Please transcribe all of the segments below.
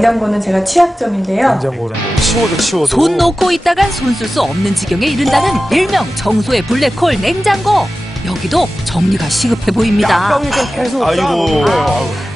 냉장고는 제가 취약점인데요. 냉장고는 치워도 치워도 손 놓고 있다간 손 쓸 수 없는 지경에 이른다는 일명 정소의 블랙홀 냉장고. 여기도 정리가 시급해 보입니다. 깜깜이 좀 계속 아이고.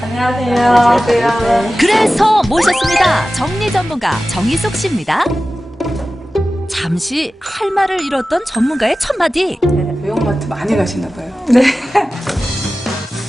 안녕하세요. 네. 그래서 모셨습니다. 정리 전문가 정희숙 씨입니다. 잠시 할 말을 잃었던 전문가의 첫 마디. 대형마트 많이 가시나 봐요.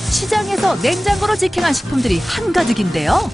시장에서 냉장고로 직행한 식품들이 한가득인데요.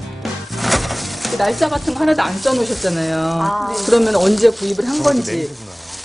날짜 같은 거 하나도 안 써놓으셨잖아요. 그러면 언제 구입을 한 건지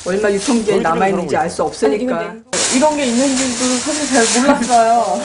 얼마 유통기한 남아 있는지 알 수 없으니까. 이런 게 있는 줄도 사실 잘 몰랐어요.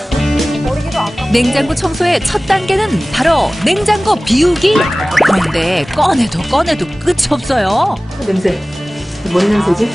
냉장고 청소의 첫 단계는 바로 냉장고 비우기. 그런데 꺼내도 꺼내도 끝이 없어요. 냄새. 뭔 냄새지?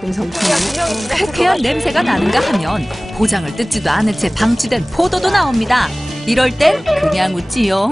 냄새 엄청 나네. 쾌쾌한 냄새가 나는가 하면 포장을 뜯지도 않은 채 방치된 포도도 나옵니다. 이럴 땐 그냥 웃지요.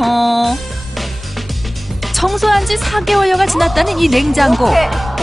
청소한 지 4개월여가 지났다는 이 냉장고.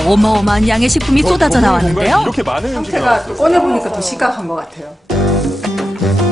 어마어마한 양의 식품이 쏟아져 나왔는데요. 이렇게 많은 음식이 상태가 또 꺼내보니까 더 심각한 것 같아요.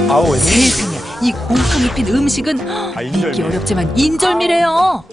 아우 웬일 세상에 이 곰팡이 핀 음식은 아, 믿기 인절미. 어렵지만 인절미래요.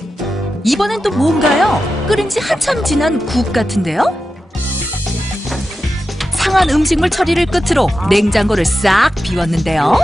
이번엔 또 뭔가요? 끓인 지 한참 지난 국 같은데요? 상한 음식물 처리를 끝으로 냉장고를 싹 비웠는데요.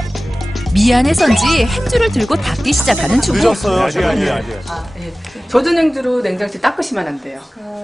미안해서인지 행주를 들고 닦기 시작하는 주부. 늦었어요. 아직 아직 아직. 아, 예. 젖은 행주로 냉장실 닦으시면 안 돼요.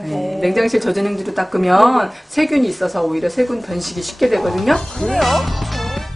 예. 냉장실 젖은 행주로 닦으면 세균이 있어서 오히려 세균 변식이 쉽게 되거든요.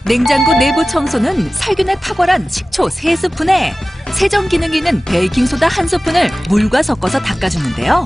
냉장고 내부 청소는 살균에 탁월한 식초 3스푼에 세정 기능이 있는 베이킹소다 1스푼을 물과 섞어서 닦아주는데요.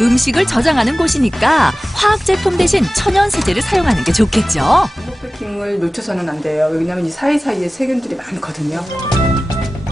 음식을 저장하는 곳이니까 화학 제품 대신 천연 세제를 사용하는 게 좋겠죠. 패킹을 놓쳐서는 안 돼요. 왜냐하면 이 사이사이에 세균들이 많거든요.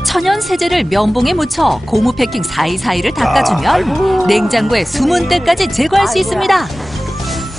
천연 세제를 면봉에 묻혀 고무 패킹 사이사이를 닦아주면 냉장고의 숨은 때까지 제거할 수 있습니다.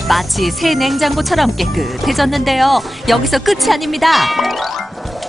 마치 새 냉장고처럼 깨끗해졌는데요. 여기서 끝이 아닙니다.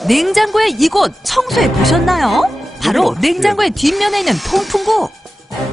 냉장고의 이곳 청소해 보셨나요? 바로 냉장고의 뒷면에 있는 통풍구.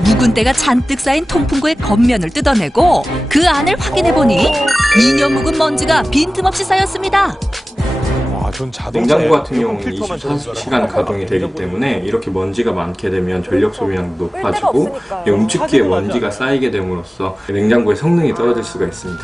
묵은 때가 잔뜩 쌓인 통풍구의 겉면을 뜯어내고 그 안을 확인해 보니 2년 묵은 먼지가 빈틈없이 쌓였습니다. 와, 전 냉장고 같은 경우는 필터만 저는 줄 24시간 알았고. 가동이 되기 때문에 이렇게 먼지가 많게 되면 전력 소비량도 높아지고 이 음식기에 먼지가 쌓이게 됨으로써 냉장고의 성능이 떨어질 수가 있습니다.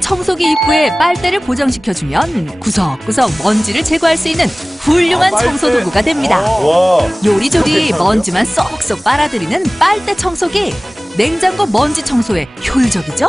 청소기 입구에 빨대를 고정시켜주면 구석구석 먼지를 제거할 수 있는 훌륭한 청소 도구가 됩니다. 와. 요리조리 먼지만 쏙쏙 빨아들이는 빨대 청소기. 냉장고 먼지 청소에 효율적이죠?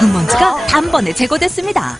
묵은 먼지가 단번에 제거됐습니다.